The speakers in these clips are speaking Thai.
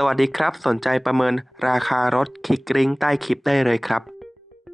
สวัสดีครับ สนใจประเมินราคารถคลิกลิงก์ใต้คลิปได้เลยครับ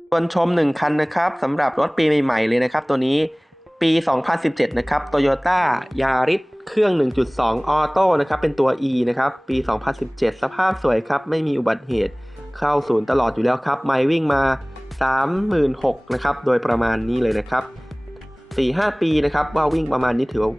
ชวนชม 1 คันนะครับสำหรับรถปีใหม่ๆเลยนะครับ ตัวนี้ปี 2017 นะครับ Toyota Yaris เครื่อง 1.2 ออโต้นะครับ เป็นตัว E นะครับ ปี 2017 สภาพสวยครับ ไม่มีอุบัติเหตุ เข้าศูนย์ตลอดอยู่แล้วครับ ไมล์วิ่งมา 36,000นะครับ โดยประมาณนี้เลยนะครับ 4-5 ปีนะครับ ว่าวิ่งประมาณนี้ถือว่า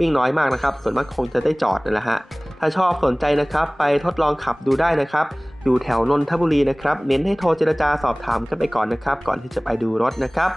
วิ่งน้อยมากนะครับ ส่วนมากคงจะได้จอดนั่นแหละฮะ ถ้าชอบสนใจนะครับไปทดลองขับดูได้นะครับ อยู่แถวนนทบุรีนะครับเน้นให้โทรเจรจาสอบถามกันไปก่อนนะครับ ก่อนที่จะไปดูรถนะครับ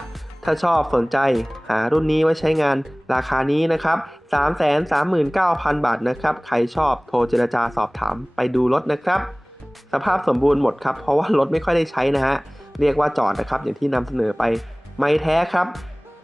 ถ้าชอบสนใจหารุ่นนี้ไว้ใช้งานราคานี้นะครับ339,000 บาทนะครับ ใครชอบโทรเจรจาสอบถามไปดูรถนะครับ สภาพสมบูรณ์หมดครับ เพราะว่ารถไม่ค่อยได้ใช้นะฮะ เรียกว่าจอดนะครับ อย่างที่นำเสนอไป ไม่แท้ครับ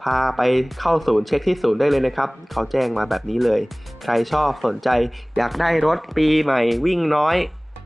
พาไปเข้าศูนย์เช็คที่ศูนย์ได้เลยนะครับ เขาแจ้งมาแบบนี้เลย ใครชอบสนใจ อยากได้รถปีใหม่วิ่งน้อย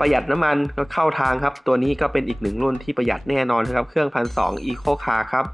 ประหยัดน้ำมันก็เข้าทางครับ ตัวนี้ก็เป็นอีกหนึ่งรุ่นที่ประหยัดแน่นอนนะครับ เครื่องพันสองอีโคคาร์ครับ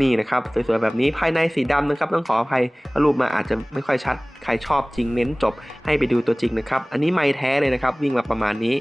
นี่นะครับสวยๆแบบนี้ภายในสีดำนะครับต้องขออภัยรูปมาอาจจะไม่ค่อยชัด ใครชอบจริงเน้นจบให้ไปดูตัวจริงนะครับ อันนี้ไม่แท้เลยนะครับ วิ่งมาประมาณนี้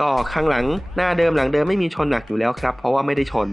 ก็ข้างหลังหน้าเดิมหลังเดิมไม่มีชนหนักอยู่แล้วครับ เพราะว่าไม่ได้ชน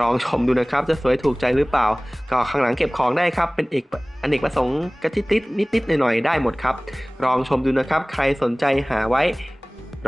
ลองชมดูนะครับ จะสวยถูกใจหรือเปล่า ก็ข้างหลังเก็บของได้ครับเป็นเอกอนเนกประสงค์กระติดติดนิดนิดๆหน่อยๆได้หมดครับลองชมดูนะครับ ใครสนใจหาไว้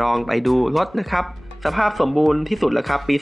ลองไปดูรถนะครับ สภาพสมบูรณ์ที่สุดแล้วครับ ปี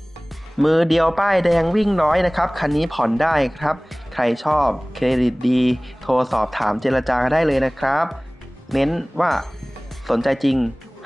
2017 มือเดียวป้ายแดงวิ่งน้อยนะครับคันนี้ผ่อนได้ครับ ใครชอบเครดิตดี โทรสอบถามเจรจาได้เลยนะครับ เน้นว่าสนใจจริง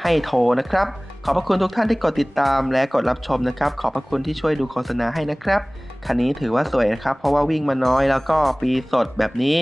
ให้โทรนะครับ ขอบพระคุณทุกท่านที่กดติดตามและกดรับชมนะครับ ขอบพระคุณที่ช่วยดูโฆษณาให้นะครับคันนี้ถือว่าสวยนะครับ เพราะว่าวิ่งมาน้อยแล้วก็ปีสดแบบนี้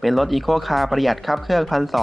เป็นรถอีโคคาร์ประหยัดครับเครื่องพันส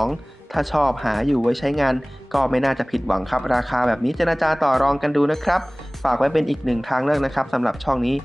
ถ้าชอบหาอยู่ไว้ใช้งาน ก็ไม่น่าจะผิดหวังครับ ราคาแบบนี้เจรจาต่อรองกันดูนะครับ ฝากไว้เป็นอีกหนึ่งทางเลือกนะครับสำหรับช่องนี้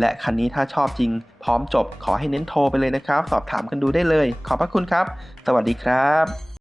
และคันนี้ถ้าชอบจริง พร้อมจบขอให้เน้นโทรไปเลยนะครับ สอบถามกันดูได้เลย ขอบพระคุณครับ สวัสดีครับ